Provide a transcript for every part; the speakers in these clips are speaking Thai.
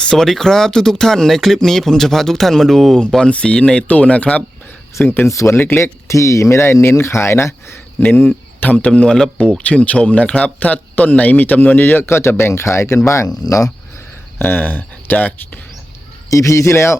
สวัสดีครับทุกทุกๆท่านในคลิปนี้ผมจะพาทุกท่านมาดูบอลสีในตู้นะครับ ซึ่งเป็นสวนเล็กๆ ที่ไม่ได้เน้นขายนะ เน้นทำจำนวนและปลูกชื่นชมนะครับ ถ้าต้นไหนมีจำนวนเยอะๆก็จะแบ่งขายกันบ้างเนาะจาก EP ที่แล้ว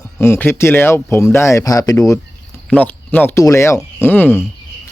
คลิปที่แล้วผมได้พาไปดูนอกนอกตู้แล้ว อืม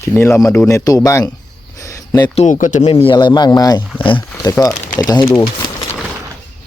ทีนี้เรามาดูในตู้บ้าง ในตู้ก็จะไม่มีอะไรมากมายนะแต่ก็อยากจะให้ดู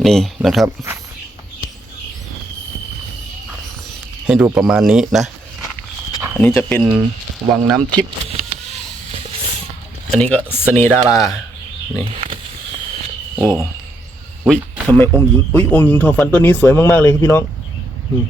นี่นะครับ ให้ดูประมาณนี้นะ อันนี้จะเป็นวังน้ำทิพย์ อันนี้ก็สเนดารา นี่ โอ้อุ้ยทำไมองค์หญิง อุ้ยองค์หญิงทอฟันตัวนี้สวยมาก ๆ เลยครับพี่น้องนี่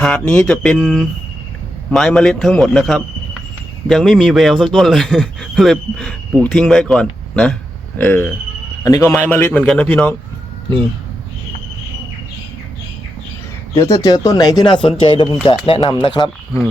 ถาดนี้จะเป็นไม้เมล็ดทั้งหมดนะครับ ยังไม่มีแววสักต้นเลย เลยปลูกทิ้งไว้ก่อนนะ เออ อันนี้ก็ไม้เมล็ดเหมือนกันนะพี่น้อง นี่ เดี๋ยวถ้าเจอต้นไหนที่น่าสนใจเดี๋ยวผมจะแนะนำนะครับ อืม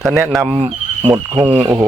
ถ้าแนะนำหมดคงโอ้โห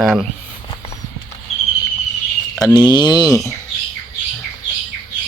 นาน อันนี้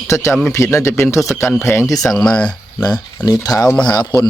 ถ้าจำไม่ผิดน่าจะเป็นทศกัณฐ์แผงที่สั่งมานะ อันนี้เท้ามหาพล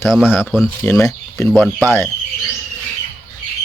เท้ามหาพลเห็นไหมเป็นบอลป้าย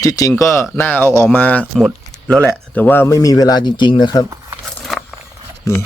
ที่จริงก็น่าเอาออกมาหมดแล้วแหละ แต่ว่าไม่มีเวลาจริง ๆนะครับ นี่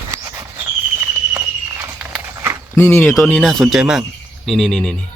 นี่นี่นี่ต้นนี้น่าสนใจมาก นี่นี่นี่นี่นี่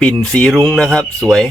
ปิ่นสีรุ้งนะครับ สวย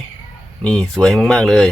นี่สวยมากๆเลย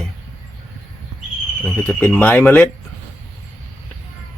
มันก็จะเป็นไม้เมล็ด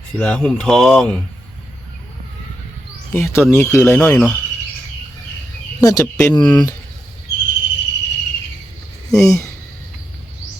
ศิลาหุ้มทองเอ๊ะต้นนี้คืออะไรน้อยเนาะน่าจะเป็น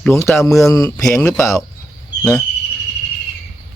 หลวงตาเมืองแผงหรือเปล่า นะ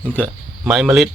นี่ก็ไม้เมล็ด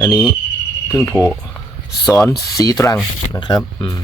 อันนี้ พิ่งโผล่สอนสีตรังนะครับ อืม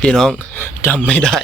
พี่น้องจำไม่ได้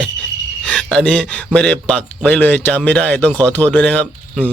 อันนี้ไม่ได้ปักไว้เลยจำไม่ได้ ต้องขอโทษด้วยนะครับนี่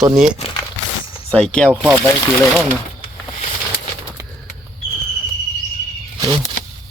ต้นนี้ ใส่แก้วครอบไว้คืออะไรบ้าง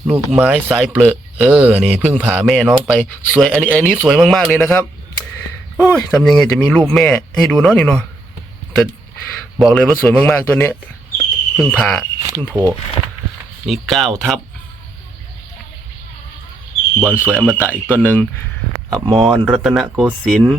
ลูกไม้สายเปลือกเออ นี่เพิ่งผ่าแม่น้องไปสวย อันนี้ อันนี้สวยมากๆเลยนะครับ โอ้ยทำยังไงจะมีรูปแม่ให้ดูเนาะนี่เนาะแต่ บอกเลยว่าสวยมากๆตัวเนี้ยพิ่งผ่าพิ่งโผล่นี่เก้าทับบอลสวยอมตะอีกตัวหนึ่งอับมอนรัตนโกสินทร์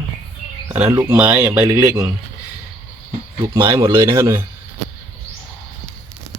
อันนั้นลูกไม้อะใบเล็กๆลูกไม้หมดเลยนะครับเนี่ย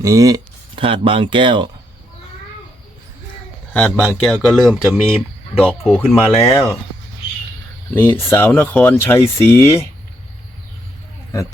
นี่ธาตุบางแก้วธาตุบางแก้วก็เริ่มจะมีดอกโผล่ขึ้นมาแล้ว นี่สาวนครชัยศรี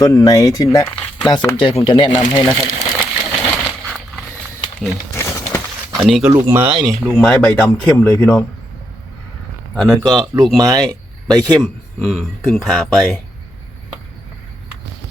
ต้นไหนที่น่าน่าสนใจผมจะแนะนำให้นะครับนี่อันนี้ก็ลูกไม้นี่ ลูกไม้ใบดำเข้มเลยพี่น้อง อันนั้นก็ลูกไม้ใบเข้ม อืมเพิ่งผ่าไป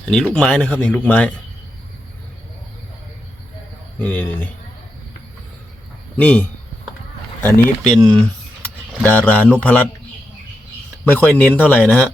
อันนี้ลูกไม้นะครับนี่ลูกไม้ นี่นี่นี่นี่ อันนี้เป็นดารานุพรัตน์ไม่ค่อยเน้นเท่าไหร่นะฮะ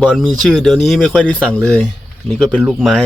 บอลมีชื่อเดี๋ยวนี้ไม่ค่อยได้สั่งเลย นี่ก็เป็นลูกไม้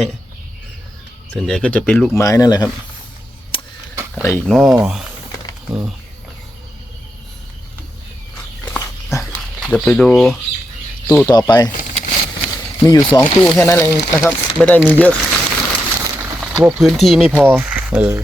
ส่วนใหญ่ก็จะเป็นลูกไม้นั่นแหละครับ อะไรอีกเนาะเอเดี๋ยวไปดูตู้ต่อไป มีอยู่สองตู้แค่นั้นเองนะครับ ไม่ได้มีเยอะเพราะว่าพื้นที่ไม่พอ เออ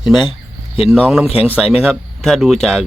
เห็นไหมเห็นน้องน้ำแข็งใสไหมครับ ถ้าดูจาก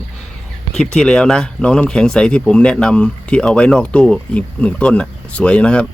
คลิปที่แล้วนะ น้องน้ำแข็งใสที่ผมแนะนำที่เอาไว้นอกตู้อีกหนึ่งต้นน่ะ สวยนะครับ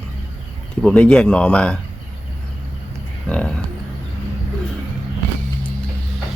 ที่ผมได้แยกหน่อมาอ่า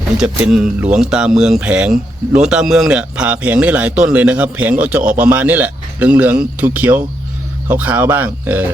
นี่จะเป็นหลวงตาเมืองแผง หลวงตาเมืองเนี่ยผ่าแผงได้หลายต้นเลยนะครับ แผงก็จะออกประมาณนี้แหละ เหลืองๆเขียวๆขาวๆบ้าง เออ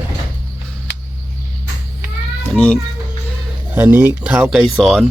อันนี้ อันนี้เท้าไกรสอน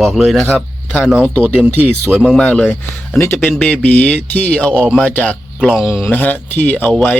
บอกเลยนะครับ ถ้าน้องโตเต็มที่สวยมากๆเลย อันนี้จะเป็นเบบีที่เอาออกมาจากกล่องนะฮะที่เอาไว้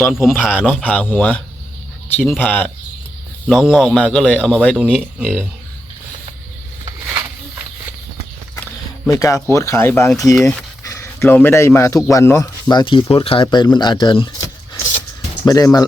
ตอนผมผ่าเนาะผ่าหัว ชิ้นผ่า น้องงอกมาก็เลยเอามาไว้ตรงนี้เออไม่กล้าโพสขายบางที เราไม่ได้มาทุกวันเนาะบางทีโพสขายไปมันอาจจะไม่ได้มา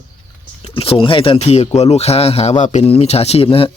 ส่งให้ทันทีกลัวลูกค้าหาว่าเป็นมิจฉาชีพนะฮะ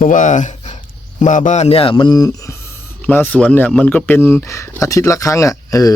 เพราะว่ามาบ้านเนี่ย มันมาสวนเนี่ย มันก็เป็นอาทิตย์ละครั้งอะ่ะ เออ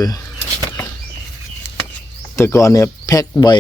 แต่ก่อนเนี่ย แพ็คบ่อย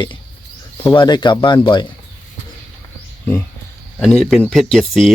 เพราะว่าได้กลับบ้านบ่อย นี่ อันนี้เป็นเพชรเจ็ดสี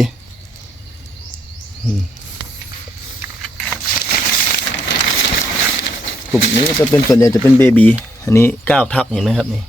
กลุ่มนี้จะเป็นส่วนใหญ่จะเป็นเบบีอันนี้เก้าทับเห็นไหมครับนี่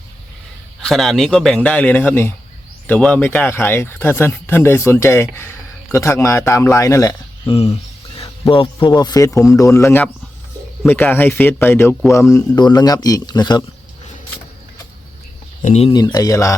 ขนาดนี้ก็แบ่งได้เลยนะครับนี่ แต่ว่าไม่กล้าขาย ถ้าท่านท่านใดสนใจ ก็ทักมาตามไลน์นั่นแหละ อืมเพราะเพราะว่าเฟซผมโดนระงับ ไม่กล้าให้เฟซไปเดี๋ยวกลัวมันโดนระงับอีกนะครับ อันนี้นินอัยาลา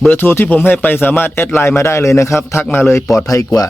เบอร์โทรที่ผมให้ไปสามารถแอดไลน์มาได้เลยนะครับ ทักมาเลยปลอดภัยกว่า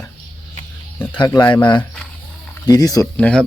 ทักไลน์มาดีที่สุดนะครับ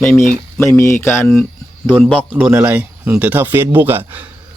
ไม่มีไม่มีการโดนบล็อกโดนอะไร แต่ถ้า Facebook อะ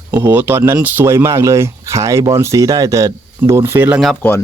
โอ้โห ตอนนั้นซวยมากเลย ขายบอลสีได้แต่โดนเฟซระงับก่อน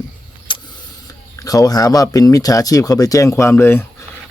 เขาหาว่าเป็นมิจฉาชีพเขาไปแจ้งความเลย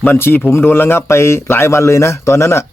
บัญชีผมโดนระงับไปหลายวันเลยนะ ตอนนั้นอะ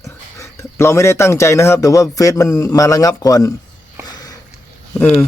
เราไม่ได้ตั้งใจนะครับ แต่ว่าเฟซมันมาระงับก่อน เออ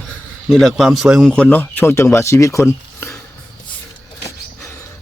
นี่แหละความสวยของคนเนาะ ช่วงจังหวะชีวิตคน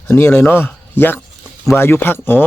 อันนี้อะไรเนาะ ยักษ์วายุพัก อ๋อ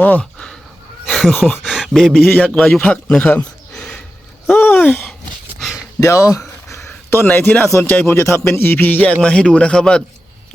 เบบียักษ์วายุพักนะครับ โอ้ย เดี๋ยวต้นไหนที่น่าสนใจผมจะทำเป็น EP แยกมาให้ดูนะครับ ว่า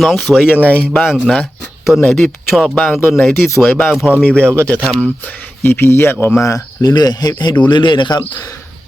น้องสวยยังไงบ้างนะ ต้นไหนที่ชอบบ้างต้นไหนที่สวยบ้าง พอมีแววก็จะทำ EP แยกออกมาเรื่อยๆให้ให้ดูเรื่อย ๆ นะครับ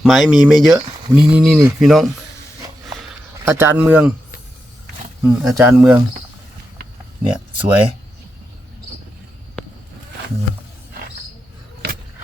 ไม้มีไม่เยอะ นี่นี่นี่นี่พี่น้อง อาจารย์เมืองอืมอาจารย์เมือง เนี่ยสวย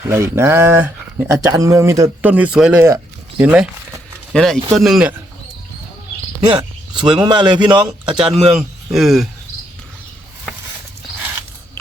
อะไรอีกนะเนี่ยอาจารย์เมืองมีแต่ต้นสวยๆเลยอะ่ะ เห็นไหม เนี่ยนะอีกต้นหนึ่งเนี่ย เนี่ย สวยมากๆเลยพี่น้อง อาจารย์เมืองเออ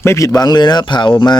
ไม่ผิดหวังเลยนะครับผ่าออกมา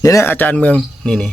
เนี่ยนะอาจารย์เมืองนี่นี่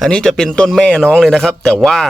อันนี้จะเป็นต้นแม่น้องเลยนะครับ แต่ว่า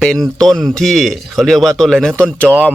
เป็นต้นที่เขาเรียกว่าต้นอะไรนะต้นจอม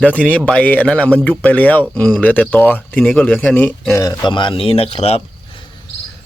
แล้วทีนี้ใบอันนั้นอะมันยุบไปแล้วอืเหลือแต่ตอทีนี้ก็เหลือแค่นี้ เออประมาณนี้นะครับ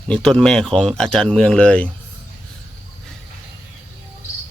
นี่ต้นแม่ของอาจารย์เมืองเลย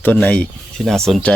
ต้นไหนอีกที่น่าสนใจ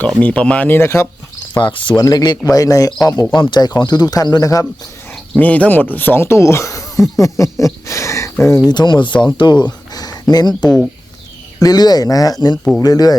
ก็มีประมาณนี้นะครับ ฝากสวนเล็กๆ ไว้ในอ้อมอกอ้อมใจของทุกๆท่านด้วยนะครับ มีทั้งหมดสองตู้เออมีทั้งหมดสองตู้ เน้นปลูกเรื่อยๆนะฮะเน้นปลูกเรื่อย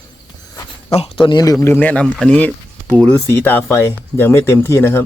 ๆเอ้าตัวนี้ลืมลืมแนะนำอันนี้ปู่ฤาษีตาไฟยังไม่เต็มที่นะครับ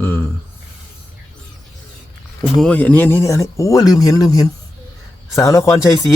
อืมโอ้โหอันนี้อันนี้อันนี้โอ้ลืมเห็นลืมเห็น สาวนครชัยศรี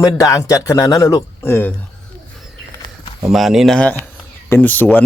ไม่ด่างจัดขนาดนั้นเลยลูก เออ ประมาณนี้นะฮะ เป็นสวน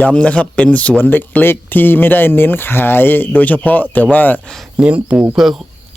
ย้ำนะครับ เป็นสวนเล็กๆ ที่ไม่ได้เน้นขายโดยเฉพาะ แต่ว่าเน้นปลูกเพื่อ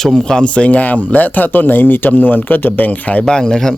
ชมความสวยงาม และถ้าต้นไหนมีจำนวนก็จะแบ่งขายบ้างนะครับ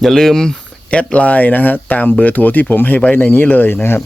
อย่าลืมแอดไลน์นะฮะ ตามเบอร์โทรที่ผมให้ไว้ในนี้เลยนะครับ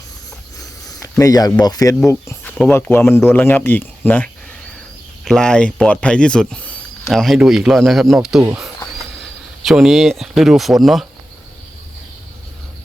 ไม่อยากบอก Facebook เพราะว่ากลัวมันโดนระงับอีกนะไลน์ปลอดภัยที่สุด เอาให้ดูอีกรอบนะครับ นอกตู้ ช่วงนี้ฤดูฝนเนาะ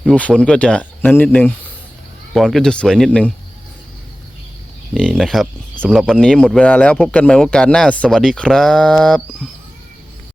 ฤดูฝนก็จะนั้นนิดนึงบอลก็จะสวยนิดนึง นี่นะครับสำหรับวันนี้หมดเวลาแล้วพบกันใหม่โอกาสหน้า สวัสดีครับ